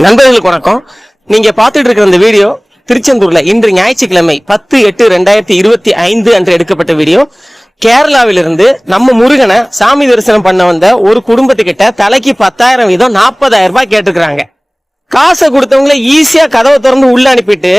நண்பர்களுக்கு வணக்கம். நீங்க பார்த்துட்டு இருக்கிற இந்த வீடியோ திருச்செந்தூர்ல இன்று ஞாயிற்றுக்கிழமை பத்து எட்டு ரெண்டாயிரத்தி இருபத்தி ஐந்து அன்று எடுக்கப்பட்ட வீடியோ. கேரளாவிலிருந்து நம்ம முருகனை சாமி தரிசனம் பண்ண வந்த ஒரு குடும்பத்துக்கிட்ட தலைக்கு பத்தாயிரம் வீதம் நாற்பதாயிரம் ரூபாய் கேட்டுக்கிறாங்க காசை கொடுத்தவங்கள ஈஸியா கதவை திறந்து உள்ள அனுப்பிட்டு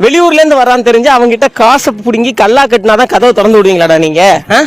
வெளியூர்ல இருந்து வரான்னு தெரிஞ்சு அவங்க கிட்ட காசை பிடுங்கி கல்லா கட்டினாதான் கதவை திறந்து விடுவீங்களாடா நீங்க? ஆ?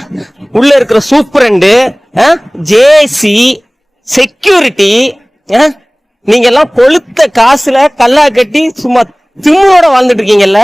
உள்ள இருக்கிற சூப்பரண்டு ஜேசி செக்யூரிட்டி நீங்க எல்லாம் கொளுத்த காசுல கல்லா கட்டி சும்மா திமுறோட வாழ்ந்துட்டு இருக்கீங்கல்ல?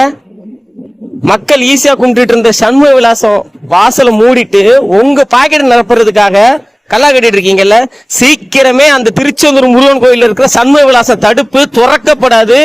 மக்கள் ஈஸியா கும்பிட்டு இருந்த சண்முக விலாசம் வாசலை மூடிட்டு உங்க பாக்கெட் நிரப்புறதுக்காக கல்லா கட்டிட்டு இருக்கீங்கல்ல? சீக்கிரமே அந்த திருச்செந்தூர் முருகன் கோயில் இருக்கிற சண்முக விலாச தடுப்பு துறக்கப்படாது.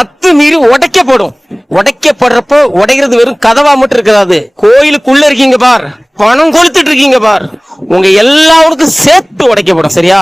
அத்து மீறி உடைக்கப்படும். உடைக்கப்படுறப்போ உடைகிறது வெறும் கதவா மட்டும் இருக்காது. கோயிலுக்குள்ள இருக்கீங்க பார். பணம் கொளுத்துட்டு இருக்கீங்க பார். உங்க எல்லாருக்கும் சேர்த்து உடைக்கப்படும். சரியா?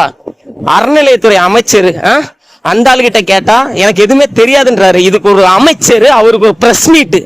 அறநிலையத்துறை அமைச்சர் ஆ? அந்த ஆளுகிட்ட கேட்டா எனக்கு எதுவுமே தெரியாதுன்றாரு. இதுக்கு ஒரு அமைச்சர் அவருக்கு ஒரு பிரஸ் மீட்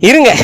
இருங்க.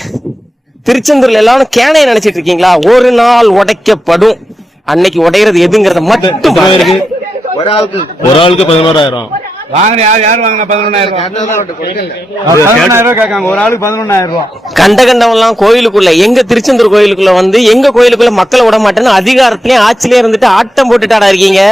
திருச்செந்தூர்ல எல்லாரும் கேனைய நினைச்சிட்டு இருக்கீங்களா? ஒரு நாள் உடைக்கப்படும். அன்னைக்கு உடையிறது எதுங்கிறத மட்டும் பாருங்க. ஒரு ஆளுக்கு. ஒரு ஆளுக்கு பதினோராயிரம். வாங்கின யார் யார் வாங்கின பதினொன்னாயிரம் ரூபாய் பதினொன்னாயிரம் ரூபாய் கேட்காங்க ஒரு ஆளுக்கு பதினொன்னாயிரம் ரூபாய் கண்ட கண்டவெல்லாம் கோயிலுக்குள்ள எங்க திருச்செந்தூர் கோயிலுக்குள்ள வந்து எங்க கோயிலுக்குள்ள மக்களை விட மாட்டேன்னு அதிகாரத்திலயும் ஆட்சியிலே இருந்துட்டு ஆட்டம் போட்டுட்டாடா இருக்கீங்க.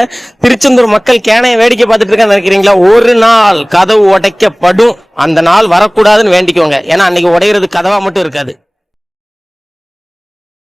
திருச்செந்தூர் மக்கள் கேனைய வேடிக்கை பார்த்துட்டு இருக்கான்னு நினைக்கிறீங்களா? ஒரு நாள் கதவு உடைக்கப்படும். அந்த நாள் வரக்கூடாதுன்னு வேண்டிக்கோங்க. ஏன்னா அன்னைக்கு உடையிறது கதவா மட்டும் இருக்காது.